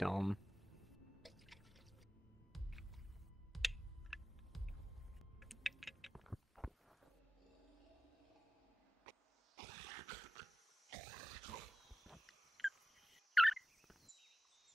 dumb.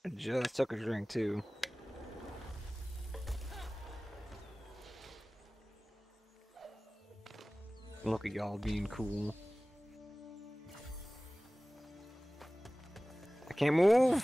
I just took a drink too. Look at y'all being cool. I can't move!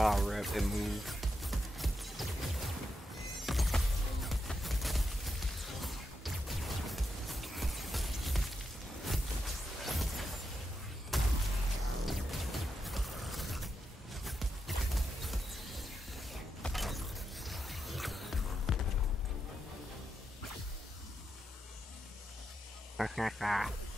Oh, rip, it moved.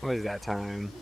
what is that time?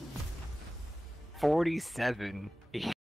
47.